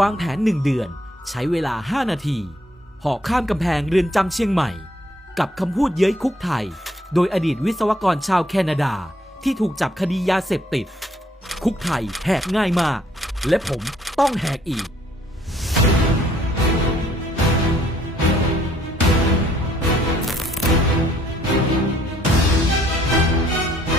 วางแผนหนึ่งเดือน ใช้เวลา 5 นาทีหอกข้ามกำแพงเรือนจำเชียงใหม่ กับคำพูดเย้ยคุกไทย โดยอดีตวิศวกรชาวแคนาดาที่ถูกจับคดียาเสพติด คุกไทยแหกง่ายมาก และผมต้องแหกอีก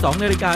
22นาฬิกา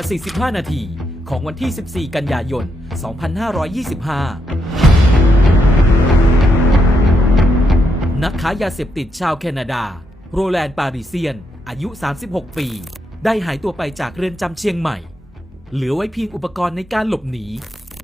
45 นาทีของวันที่ 14 กันยายน 2525 นักค้ายาเสพติดชาวแคนาดา โรแลนด์ปาริเซียน อายุ 36 ปี ได้หายตัวไปจากเรือนจำเชียงใหม่ เหลือไว้เพียงอุปกรณ์ในการหลบหนี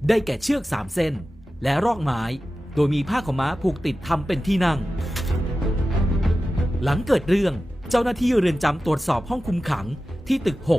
ได้แก่เชือก 3 เส้น และรอกไม้ โดยมีผ้าขาวม้าผูกติดทำเป็นที่นั่ง หลังเกิดเรื่อง เจ้าหน้าที่เรือนจำตรวจสอบห้องคุมขังที่ตึก 6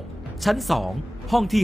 ชั้น 2 ห้องที่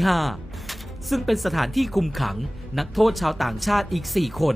5 ซึ่งเป็นสถานที่คุมขังนักโทษชาวต่างชาติอีก 4 คน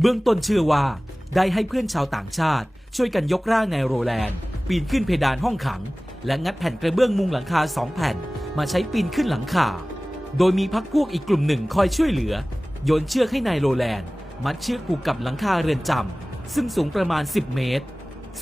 เบื้องต้นเชื่อว่าได้ให้เพื่อนชาวต่างชาติ ช่วยกันยกร่างนายโรแลนด์ ปีนขึ้นเพดานห้องขัง และงัดแผ่นกระเบื้องมุงหลังคาสองแผ่น มาใช้ปีนขึ้นหลังคา โดยมีพักพวกอีกกลุ่มหนึ่งคอยช่วยเหลือ โยนเชือกให้นายโรแลนด์ มัดเชือกผูกกับหลังคาเรือนจำซึ่งสูงประมาณ 10 เมตร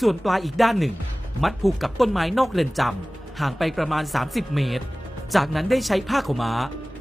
ส่วนปลายอีกด้านหนึ่ง มัดผูกกับต้นไม้นอกเรือนจำห่างไปประมาณ 30 เมตร จากนั้นได้ใช้ผ้าขาวม้า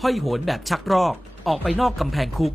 ห้อยโหนแบบชักรอกออกไปนอกกำแพงคุก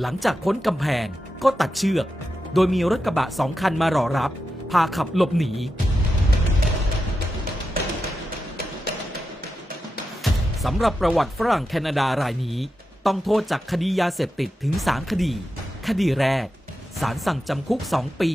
หลังจากพ้นกำแพงก็ตัดเชือก โดยมีรถกระบะสองคันมารอรับ พาขับหลบหนี สำหรับประวัติฝรั่งแคนาดารายนี้ ต้องโทษจากคดียาเสพติดถึง 3 คดี คดีแรกศาลสั่งจำคุก 2 ปี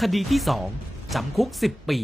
คดีที่ 2 จำคุก 10 ปี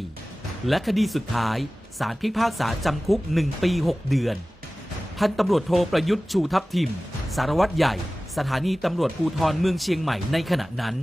และคดีสุดท้ายศาลพิพากษาจำคุก 1 ปี 6 เดือน พันตำรวจโทประยุทธ์ชูทัพทิม สารวัตรใหญ่ สถานีตำรวจภูธรเมืองเชียงใหม่ในขณะนั้น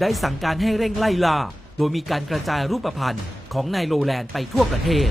ได้สั่งการให้เร่งไล่ล่า โดยมีการกระจายรูปพันธ์ของนายโรแลนด์ไปทั่วประเทศ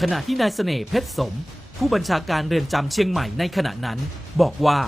ขณะที่นายเสน่ห์เพชรสม ผู้บัญชาการเรือนจำเชียงใหม่ในขณะนั้น บอกว่า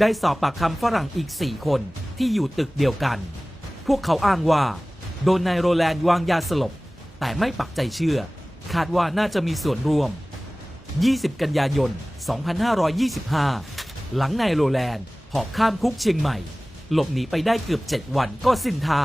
ได้สอบปากคำฝรั่งอีก 4 คนที่อยู่ตึกเดียวกัน พวกเขาอ้างว่า โดนนายโรแลนด์วางยาสลบ แต่ไม่ปักใจเชื่อ คาดว่าน่าจะมีส่วนร่วม 20 กันยายน 2525 หลังนายโรแลนด์หอบข้ามคุกเชียงใหม่ หลบหนีไปได้เกือบ 7 วันก็สิ้นท่า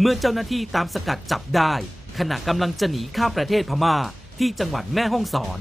เมื่อเจ้าหน้าที่ตามสกัดจับได้ ขณะกำลังจะหนีข้ามประเทศพม่าที่จังหวัดแม่ฮ่องสอน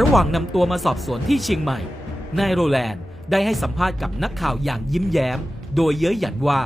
ระหว่างนำตัวมาสอบสวนที่เชียงใหม่ นายโรแลนด์ได้ให้สัมภาษณ์กับนักข่าวอย่างยิ้มแย้ม โดยเย้ยหยันว่า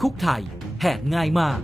คุกไทยแหกง่ายมาก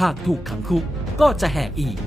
หากถูกขังคุกก็จะแหกอีก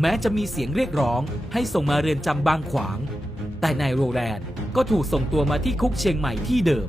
แม้จะมีเสียงเรียกร้องให้ส่งมาเรือนจำบางขวาง แต่นายโรแลนด์ก็ถูกส่งตัวมาที่คุกเชียงใหม่ที่เดิม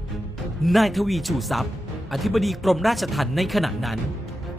นายทวีชูทรัพย์ อธิบดีกรมราชทัณฑ์ในขณะนั้น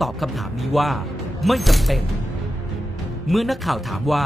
ตอบคำถามนี้ว่า ไม่จำเป็น เมื่อนักข่าวถามว่า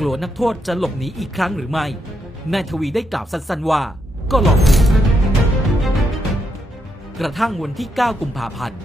กลัวนักโทษจะหลบหนีอีกครั้งหรือไม่ นายทวีได้กล่าวสั้นๆว่า ก็ลองดูกระทั่งวันที่ 9 กุมภาพันธ์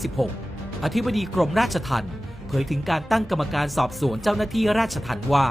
2526 อธิบดีกรมราชทัณฑ์เผยถึงการตั้งกรรมการสอบสวนเจ้าหน้าที่ราชทัณฑ์ว่า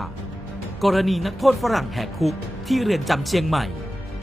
กรณีนักโทษฝรั่งแหกคุกที่เรือนจำเชียงใหม่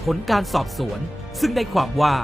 ผลการสอบสวนซึ่งได้ความว่า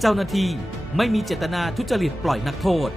เจ้าหน้าที่ไม่มีเจตนาทุจริตปล่อยนักโทษ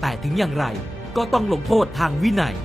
แต่ถึงอย่างไรก็ต้องลงโทษทางวินัย